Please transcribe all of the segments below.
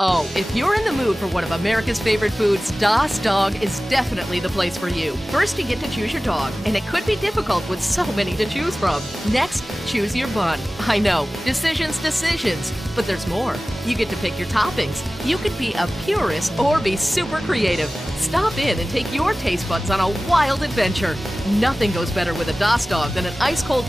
Oh, if you're in the mood for one of America's favorite foods, Das Dog is definitely the place for you. First, you get to choose your dog, and it could be difficult with so many to choose from. Next, choose your bun. I know, decisions, decisions, but there's more. You get to pick your toppings. You could be a purist or be super creative. Stop in and take your taste buds on a wild adventure. Nothing goes better with a Das Dog than an ice cold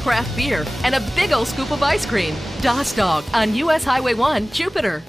craft beer and a big old scoop of ice cream. Das Dog on US Highway 1, Jupiter.